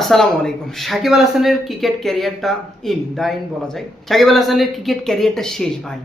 আসসালামু আলাইকুম। সাকিব আল হাসানের ক্রিকেট ক্যারিয়ারটা ইন, দা ইন বলা যায়। সাকিব আল হাসানের ক্রিকেট ক্যারিয়ারটা শেষ, ভাই।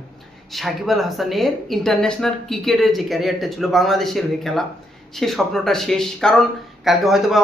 সাকিব আল হাসানের ইন্টারন্যাশনাল ক্রিকেটের যে ক্যারিয়ারটা ছিল, বাংলাদেশের হয়ে খেলা সেই স্বপ্নটা শেষ। কারণ কালকে হয়তো বা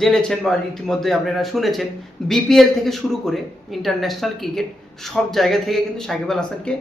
জেনেছেন বা ইতিমধ্যে আপনারা শুনেছেন বিপিএল থেকে শুরু করে ইন্টারন্যাশনাল ক্রিকেট সব জায়গা থেকে কিন্তু সাকিব আল হাসানকে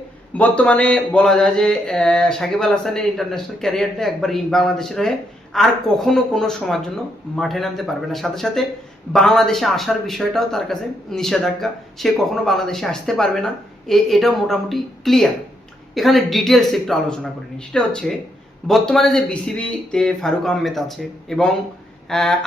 বর্তমানে বলা যায় যে সাকিব আল হাসানের ইন্টারন্যাশনাল ক্যারিয়ারটা একবার ইন, বাংলাদেশের হয়ে আর কখনো কোনো সময়ের জন্য মাঠে নামতে পারবে না। সাথে সাথে বাংলাদেশে আসার বিষয়টাও তার কাছে নিষেধাজ্ঞা। সে কখনো বাংলাদেশে আসতে পারবে না। এ এটাও মোটামুটি ক্লিয়ার এখানে ডিটেলস একটু আলোচনা করে নিই। সেটা হচ্ছে, বর্তমানে যে বিসিবিতে ফারুক আহমেদ আছে এবং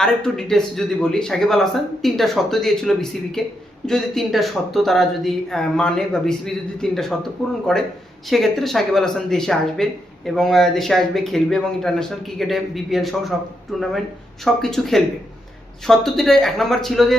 আরেকটু ডিটেলস যদি বলি, সাকিব আল হাসান তিনটা শর্ত দিয়েছিল বিসিবিকে। যদি তিনটা শর্ত তারা যদি মানে বা বিসিবি যদি তিনটা শর্ত পূরণ করে, সেক্ষেত্রে সাকিব আল হাসান দেশে আসবে। এবং দেশে আসবে, খেলবে এবং ইন্টারন্যাশনাল ক্রিকেটে বিপিএল সহ সব টুর্নামেন্ট সব কিছু খেলবে। সত্যতিটা এক নম্বর ছিল যে,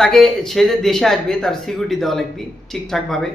তাকে, সে যে দেশে আসবে, তার সিকিউরিটি দেওয়া লাগবে, ঠিকঠাকভাবে।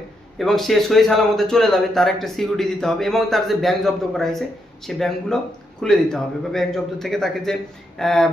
এবং সে সহি সালামতে চলে যাবে, তার একটা সিকিউরিটি দিতে হবে এবং তার যে ব্যাংক জব্দ করা হয়েছে, সে ব্যাংকগুলো খুলে দিতে হবে। বা ব্যাংক জব্দ থেকে তাকে যে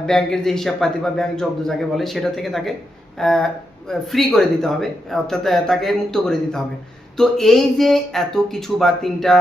ব্যাংকের যে হিসাব পাতি বা ব্যাংক জব্দ যাকে বলে, সেটা থেকে তাকে ফ্রি করে দিতে হবে। অর্থাৎ তাকে মুক্ত করে দিতে হবে। তো এই যে এত কিছু বা তিনটা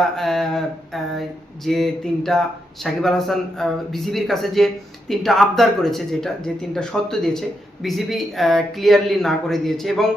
যে তিনটা, সাকিব আল হাসান বিসিবির কাছে যে তিনটা আবদার করেছে, যেটা, যে তিনটা সত্য দিয়েছে, বিসিবি ক্লিয়ারলি না করে দিয়েছে এবং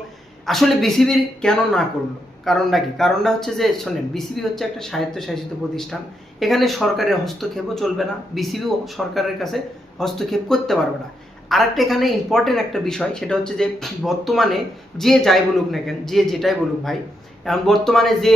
আসলে বিসিবির কেন না করল? কারণটা কি? কারণটা হচ্ছে যে, শোনেন, বিসিবি হচ্ছে একটা স্বায়ত্তশাসিত প্রতিষ্ঠান। এখানে সরকারের হস্তক্ষেপও চলবে না, বিসিবিও সরকারের কাছে হস্তক্ষেপ করতে পারবে না। আরেকটা এখানে ইম্পর্টেন্ট একটা বিষয়, সেটা হচ্ছে যে, বর্তমানে যে যাই বলুক না কেন, যে যেটাই বলুক ভাই এখন বর্তমানে যে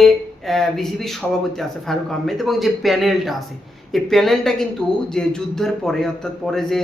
বিসিবির সভাপতি আছে ফারুক আহমেদ এবং যে প্যানেলটা আছে, এই প্যানেলটা কিন্তু যে যুদ্ধের পরে, অর্থাৎ পরে যে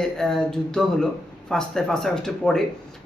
যুদ্ধ হলো ফার্স্ট ফার্স্ট আগস্টের পরে,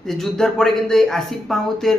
যে যুদ্ধের পরে কিন্তু এই আসিফ মাহমুদের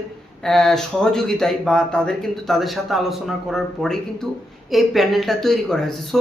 সহযোগিতায় বা তাদের কিন্তু, তাদের সাথে আলোচনা করার পরে কিন্তু এই প্যানেলটা তৈরি করা হয়েছে। সো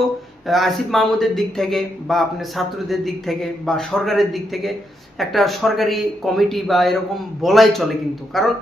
আসিফ মাহমুদের দিক থেকে বা আপনার ছাত্রদের দিক থেকে বা সরকারের দিক থেকে একটা সরকারি কমিটি বা এরকম বলাই চলে কিন্তু। কারণ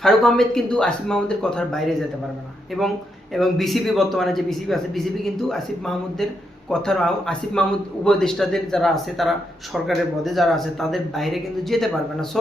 ফারুক আহমেদ কিন্তু আসিফ মাহমুদের কথার বাইরে যেতে পারবে না। এবং এবং বিসিবি বর্তমানে যে বিসিবি আছে বিসিবি কিন্তু আসিফ মাহমুদের কথার আসিফ মাহমুদ উপদেষ্টাদের যারা আছে তারা সরকারের পদে যারা আছে তাদের বাইরে কিন্তু যেতে পারবে না। সো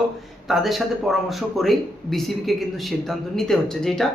তাদের সাথে পরামর্শ করেই বিসিবিকে কিন্তু সিদ্ধান্ত নিতে হচ্ছে যেটা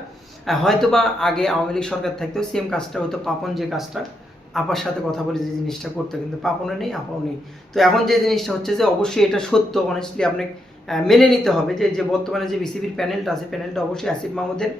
আহ, হয়তোবা আগে আওয়ামী লীগ সরকার থাকতেও সেম কাজটা হতো পাপন যে কাজটা আপার সাথে কথা বলে যে জিনিসটা করতে কিন্তু পাপনও নেই আপাও নেই। তো এখন যে জিনিসটা হচ্ছে যে অবশ্যই এটা সত্য অনেস্টলি আপনি মেনে নিতে হবে যে যে বর্তমানে যে বিসিবির প্যানেলটা আছে, প্যানেলটা অবশ্যই আসিফ মাহমুদের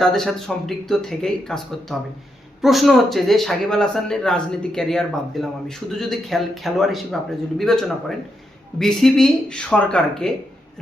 তাদের সাথে সম্পৃক্ত থেকেই কাজ করতে হবে। প্রশ্ন হচ্ছে যে, সাকিব আল হাসানের রাজনীতি ক্যারিয়ার বাদ দিলাম আমি। শুধু যদি খেল খেলোয়াড় হিসেবে আপনি যদি বিবেচনা করেন, বিসিবি সরকারকে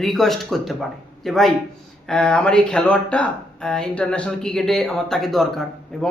রিকোয়েস্ট করতে পারে যে, ভাই আমার এই খেলোয়াড়টা ইন্টারন্যাশনাল ক্রিকেটে আমার তাকে দরকার এবং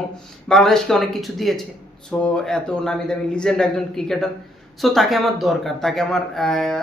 বাংলাদেশকে অনেক কিছু দিয়েছে। সো এত নামি দামি লিজেন্ড একজন ক্রিকেটার সো তাকে আমার দরকার, তাকে আমার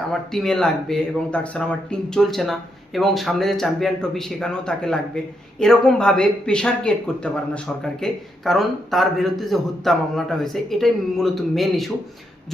আমার টিমে লাগবে এবং তাকে ছাড়া আমার টিম চলছে না এবং সামনে যে চ্যাম্পিয়ন ট্রফি সেখানেও তাকে লাগবে। এরকমভাবে প্রেশার ক্রিয়েট করতে পারে না সরকারকে, কারণ তার বিরুদ্ধে যে হত্যা মামলাটা হয়েছে, এটাই মূলত মেন ইস্যু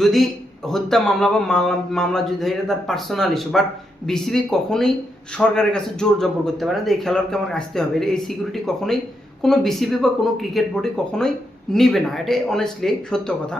যদি হত্যা মামলা বা মামলা যদি হয় এটা তার পার্সোনাল ইস্যু বাট বিসিবি কখনোই সরকারের কাছে জোর জবর করতে পারে না যে এই খেলোয়াড়কে আমার আসতে হবে। এই সিকিউরিটি কখনোই কোনো বিসিবি বা কোনো ক্রিকেট বোর্ডে কখনোই নিবে না। এটা অনেস্টলি সত্য কথা।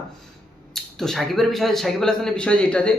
তো সাকিবের বিষয়ে সাকিব আল হাসানের বিষয়ে যেটা যে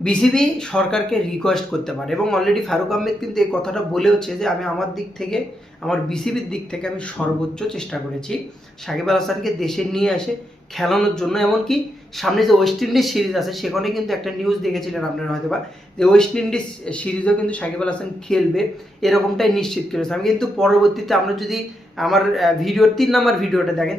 বিসিবি সরকারকে রিকোয়েস্ট করতে পারে এবং অলরেডি ফারুক আহমেদ কিন্তু এই কথাটা বলেওছে যে আমি আমার দিক থেকে, আমার বিসিবির দিক থেকে আমি সর্বোচ্চ চেষ্টা করেছি সাকিব আল হাসানকে দেশে নিয়ে আসে খেলানোর জন্য এমনকি সামনে যে ওয়েস্ট ইন্ডিজ সিরিজ আছে সেখানে কিন্তু একটা নিউজ দেখেছিলেন আপনারা হয়তো বা যে ওয়েস্ট ইন্ডিজ সিরিজও কিন্তু সাকিব আল হাসান খেলবে এরকমটাই নিশ্চিত করেছে। আমি কিন্তু পরবর্তীতে আমরা যদি আমার আহ, ভিডিওর তিন নাম্বার ভিডিওটা দেখেন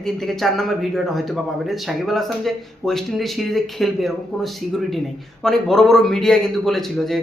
তিন থেকে চার নাম্বার ভিডিওটা হয়তো বা পাবেন। সাকিব আল হাসান যে ওয়েস্ট ইন্ডিজ সিরিজে খেলবে এরকম কোনো সিকিউরিটি নেই। অনেক বড় বড় মিডিয়া কিন্তু বলেছিল যে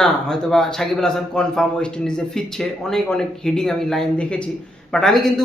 না হয়তো বা সাকিব আল হাসান কনফার্ম ওয়েস্ট ইন্ডিজে ফিরছে। অনেক অনেক হিডিং আমি লাইন দেখেছি। বাট আমি কিন্তু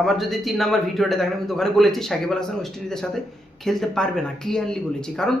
আমার যদি তিন নাম্বার ভিডিওটা দেখেন কিন্তু ওখানে বলেছি সাকিব আল হাসান ওয়েস্ট ইন্ডিজের সাথে খেলতে পারবে না ক্লিয়ারলি বলেছি। কারণ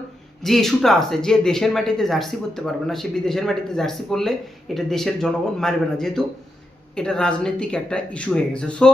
যে ইস্যুটা আছে, যে দেশের মাটিতে জার্সি পরতে পারবে না, সে বিদেশের মাটিতে জার্সি পরলে এটা দেশের জনগণ মারবে না। যেহেতু এটা রাজনৈতিক একটা ইস্যু হয়ে গেছে। সো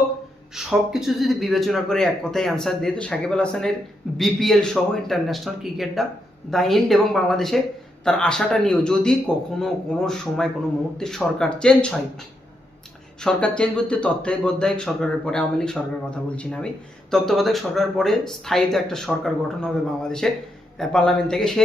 সব কিছু যদি বিবেচনা করে এক কথায় আনসার দিয়ে, তো সাকিব আল হাসানের বিপিএল সহ ইন্টারন্যাশনাল ক্রিকেটটা দ্য এন্ড এবং বাংলাদেশে তার আশাটা নিয়েও যদি কখনো কোনো সময়, কোনো মুহূর্তে সরকার চেঞ্জ হয় সরকার চেঞ্জ করতে তত্ত্বাবধায়ক সরকারের পরে আওয়ামী লীগ সরকারের কথা বলছি না আমি। তত্ত্বাবধায়ক সরকারের পরে স্থায়িত একটা সরকার গঠন হবে বাংলাদেশের পার্লামেন্ট থেকে। সে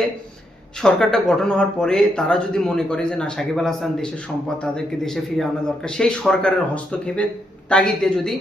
সরকারটা গঠন হওয়ার পরে তারা যদি মনে করে যে না, সাকিব আল হাসান দেশের সম্পদ, তাদেরকে দেশে ফিরে আনা দরকার, সেই সরকারের হস্তক্ষেপের তাগিদে যদি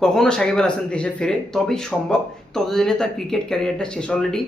কখনো সাকিব আল হাসান দেশে ফেরে, তবেই সম্ভব। ততদিনে তার ক্রিকেট ক্যারিয়ারটা শেষ অলরেডি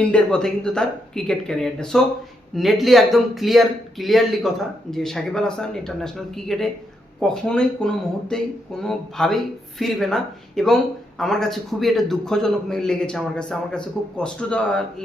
ইন্ডের পথে কিন্তু তার ক্রিকেট ক্যারিয়ারটা সো নেটলি একদম ক্লিয়ার ক্লিয়ারলি কথা যে সাকিব আল হাসান ইন্টারন্যাশনাল ক্রিকেটে কখনোই কোনো মুহূর্তেই, কোনোভাবেই ফিরবে না এবং আমার কাছে খুবই এটা দুঃখজনক লেগেছে আমার কাছে। আমার কাছে খুব কষ্ট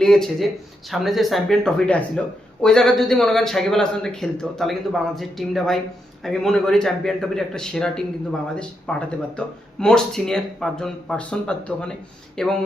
লেগেছে যে সামনে যে চ্যাম্পিয়ন ট্রফিটা আসছিল, ওই জায়গায় যদি মনে করেন সাকিব আল হাসানটা খেলতো, তাহলে কিন্তু বাংলাদেশের টিমটা ভাই, আমি মনে করি চ্যাম্পিয়ন ট্রফির একটা সেরা টিম কিন্তু বাংলাদেশ পাঠাতে পারতো। মোস্ট সিনিয়র পাঁচজন পার্সন পারতো ওখানে এবং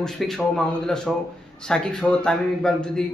মুশফিক সহ, মাহমুদুল্লাহ সহ সাকিব সহ তামিম ইকবাল যদি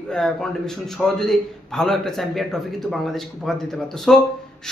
কন্ট্রিবিউশন সহ যদি ভালো একটা চ্যাম্পিয়ন ট্রফি কিন্তু বাংলাদেশকে উপহার দিতে পারতো। সো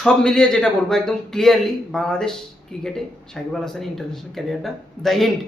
সব মিলিয়ে যেটা বলব একদম ক্লিয়ারলি বাংলাদেশ ক্রিকেটে সাকিব আল হাসানের ইন্টারন্যাশনাল ক্যারিয়ারটা দ্য হিন্ট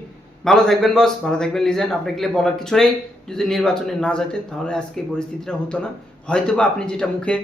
ভালো থাকবেন বস ভালো থাকবেন লিজেন্ড আপনাকে বলার কিছু নেই। যদি নির্বাচনে না যেতেন তাহলে আজকে পরিস্থিতিটা হতো না। হয়তো বা আপনি যেটা মুখে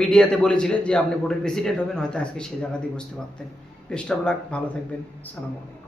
মিডিয়াতে বলেছিলেন যে আপনি ভোটের প্রেসিডেন্ট হবেন, হয়তো আজকে সে জায়গাতেই বসতে পারতেন। বেস্ট অফ লাক ভালো থাকবেন, সালাম আলাইকুম।